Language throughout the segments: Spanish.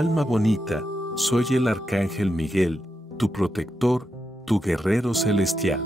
Alma bonita, soy el Arcángel Miguel, tu protector, tu guerrero celestial.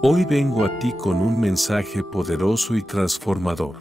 Hoy vengo a ti con un mensaje poderoso y transformador.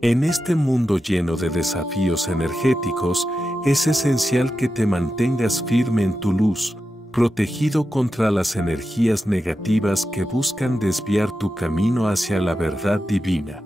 En este mundo lleno de desafíos energéticos, es esencial que te mantengas firme en tu luz, protegido contra las energías negativas que buscan desviar tu camino hacia la verdad divina.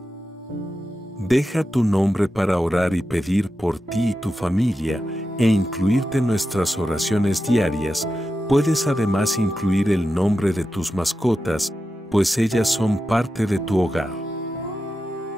Deja tu nombre para orar y pedir por ti y tu familia e incluirte en nuestras oraciones diarias. Puedes además incluir el nombre de tus mascotas, pues ellas son parte de tu hogar.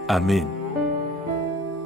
Amén.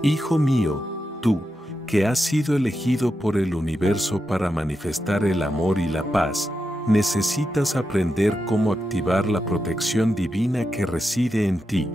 Hijo mío, tú, que has sido elegido por el universo para manifestar el amor y la paz, necesitas aprender cómo activar la protección divina que reside en ti.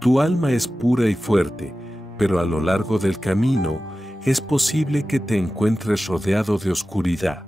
Tu alma es pura y fuerte, pero a lo largo del camino es posible que te encuentres rodeado de oscuridad.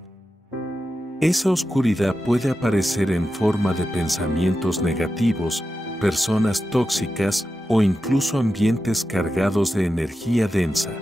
Esa oscuridad puede aparecer en forma de pensamientos negativos, personas tóxicas o incluso ambientes cargados de energía densa.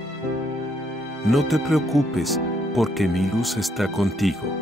No te preocupes, porque mi luz está contigo.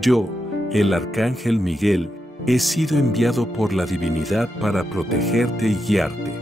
Yo, el Arcángel Miguel, he sido enviado por la divinidad para protegerte y guiarte.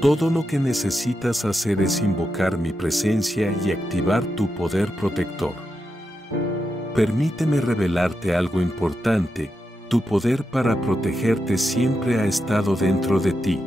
Todo lo que necesitas hacer es invocar mi presencia y activar tu poder protector. Permíteme revelarte algo importante, tu poder para protegerte siempre ha estado dentro de ti.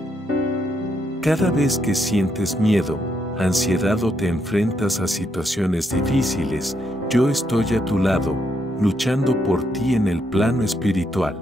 Cada vez que sientes miedo, ansiedad o te enfrentas a situaciones difíciles, yo estoy a tu lado, luchando por ti en el plano espiritual.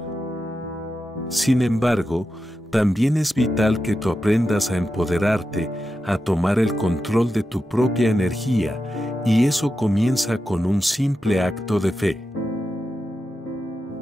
Sin embargo, también es vital que tú aprendas a empoderarte, a tomar el control de tu propia energía, y eso comienza con un simple acto de fe.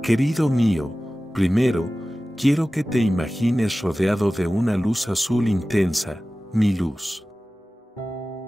Querido mío, primero, quiero que te imagines rodeado de una luz azul intensa, mi luz.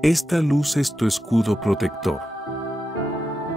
Esta luz es tu escudo protector.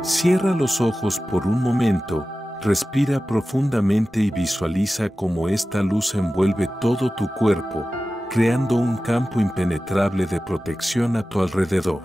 Cierra los ojos por un momento, respira profundamente y visualiza cómo esta luz envuelve todo tu cuerpo, creando un campo impenetrable de protección a tu alrededor.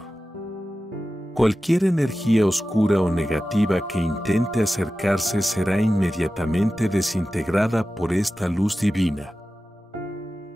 Cualquier energía oscura o negativa que intente acercarse será inmediatamente desintegrada por esta luz divina.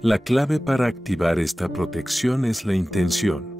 La clave para activar esta protección es la intención.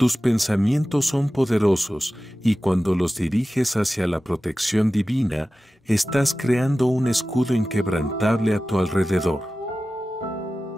Tus pensamientos son poderosos y cuando los diriges hacia la protección divina, estás creando un escudo inquebrantable a tu alrededor.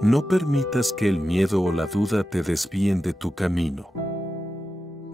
No permitas que el miedo o la duda te desvíen de tu camino.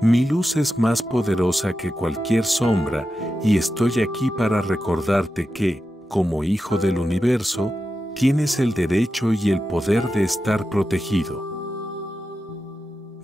Mi luz es más poderosa que cualquier sombra y estoy aquí para recordarte que, como hijo del universo, tienes el derecho y el poder de estar protegido.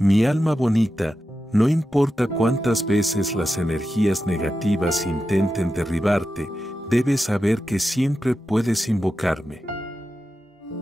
Mi alma bonita, no importa cuántas veces las energías negativas intenten derribarte, debes saber que siempre puedes invocarme.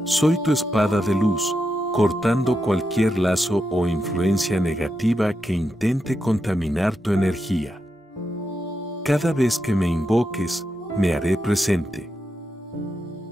Soy tu espada de luz, cortando cualquier lazo o influencia negativa que intente contaminar tu energía. Cada vez que me invoques, me haré presente.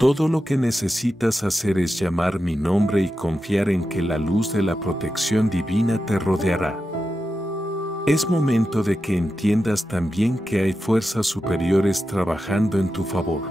Todo lo que necesitas hacer es llamar mi nombre y confiar en que la luz de la protección divina te rodeará. Es momento de que entiendas también que hay fuerzas superiores trabajando en tu favor.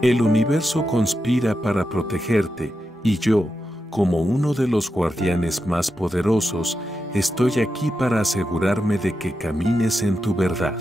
El universo conspira para protegerte y yo, como uno de los guardianes más poderosos, estoy aquí para asegurarme de que camines en tu verdad.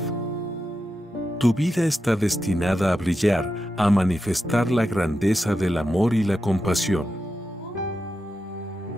Tu vida está destinada a brillar, a manifestar la grandeza del amor y la compasión.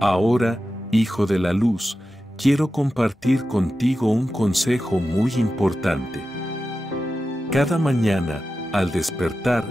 Ahora, Hijo de la Luz, quiero compartir contigo un consejo muy importante. Cada mañana, al despertar,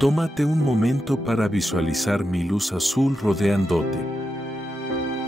tómate un momento para visualizar mi luz azul rodeándote.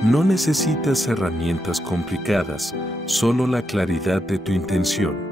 No necesitas herramientas complicadas, solo la claridad de tu intención.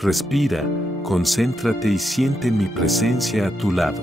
Respira, concéntrate y siente mi presencia a tu lado.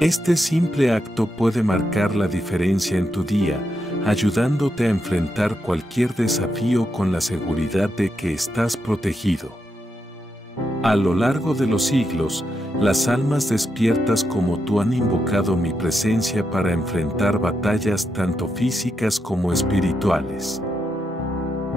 Este simple acto puede marcar la diferencia en tu día, ayudándote a enfrentar cualquier desafío con la seguridad de que estás protegido. A lo largo de los siglos, las almas despiertas como tú han invocado mi presencia para enfrentar batallas tanto físicas como espirituales.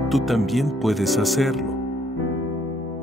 Tú también puedes hacerlo.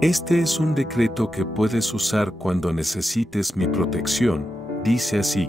Este es un decreto que puedes usar cuando necesites mi protección, dice así.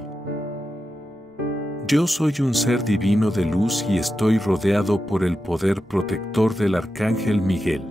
Yo soy un ser divino de luz y estoy rodeado por el poder protector del Arcángel Miguel.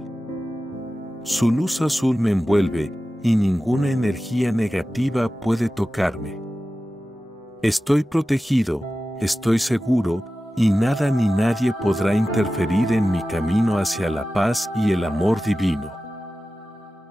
Su luz azul me envuelve y ninguna energía negativa puede tocarme. Estoy protegido, estoy seguro, y nada ni nadie podrá interferir en mi camino hacia la paz y el amor divino.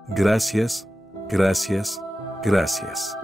Gracias, gracias, gracias.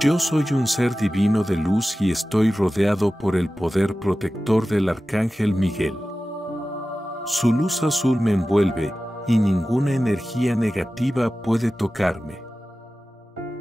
Yo soy un ser divino de luz y estoy rodeado por el poder protector del Arcángel Miguel. Su luz azul me envuelve y ninguna energía negativa puede tocarme.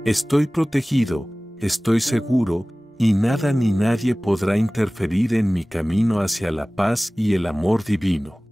Estoy protegido, estoy seguro, y nada ni nadie podrá interferir en mi camino hacia la paz y el amor divino.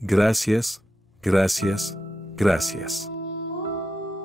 Gracias, gracias, gracias.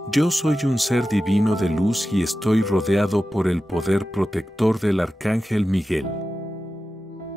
Yo soy un ser divino de luz y estoy rodeado por el poder protector del Arcángel Miguel.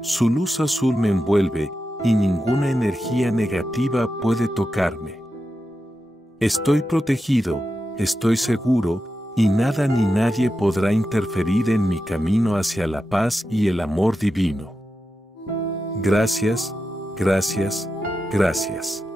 Su luz azul me envuelve y ninguna energía negativa puede tocarme. Estoy protegido, estoy seguro, y nada ni nadie podrá interferir en mi camino hacia la paz y el amor divino. Gracias, gracias, gracias.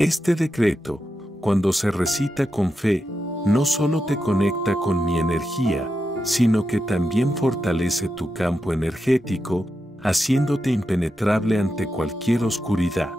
Este decreto, cuando se recita con fe, no solo te conecta con mi energía, sino que también fortalece tu campo energético, haciéndote impenetrable ante cualquier oscuridad.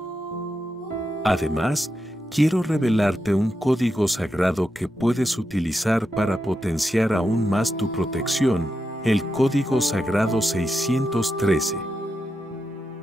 Además, quiero revelarte un código sagrado que puedes utilizar para potenciar aún más tu protección, el código sagrado 613.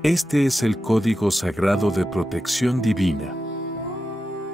Este es el código sagrado de protección divina.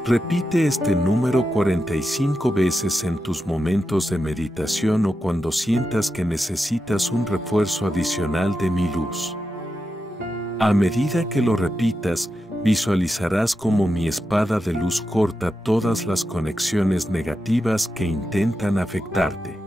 Repite este número 45 veces en tus momentos de meditación o cuando sientas que necesitas un refuerzo adicional de mi luz. A medida que lo repitas, visualizarás como mi espada de luz corta todas las conexiones negativas que intentan afectarte.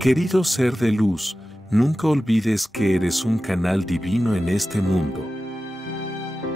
Querido ser de luz, nunca olvides que eres un canal divino en este mundo.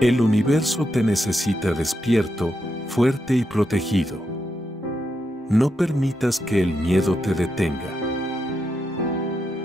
El universo te necesita despierto, fuerte y protegido. No permitas que el miedo te detenga.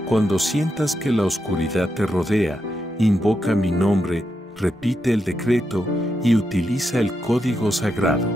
Cuando sientas que la oscuridad te rodea, invoca mi nombre, repite el decreto y utiliza el código sagrado.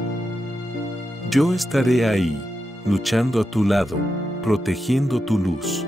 Yo estaré ahí, luchando a tu lado, protegiendo tu luz.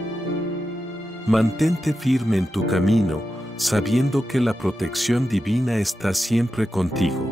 Mantente firme en tu camino, sabiendo que la protección divina está siempre contigo.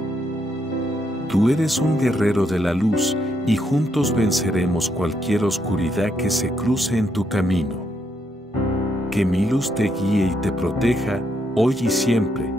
Tú eres un guerrero de la luz y juntos venceremos cualquier oscuridad que se cruce en tu camino. Que mi luz te guíe y te proteja, hoy y siempre.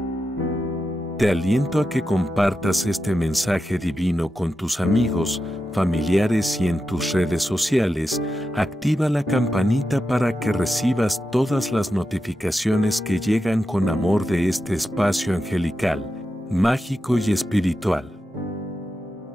Te aliento a que compartas este mensaje divino con tus amigos, familiares y en tus redes sociales. Activa la campanita para que recibas todas las notificaciones que llegan con amor de este espacio angelical, mágico y espiritual.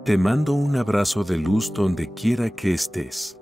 Te mando un abrazo de luz donde quiera que estés.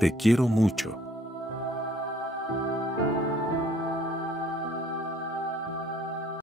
Te quiero mucho.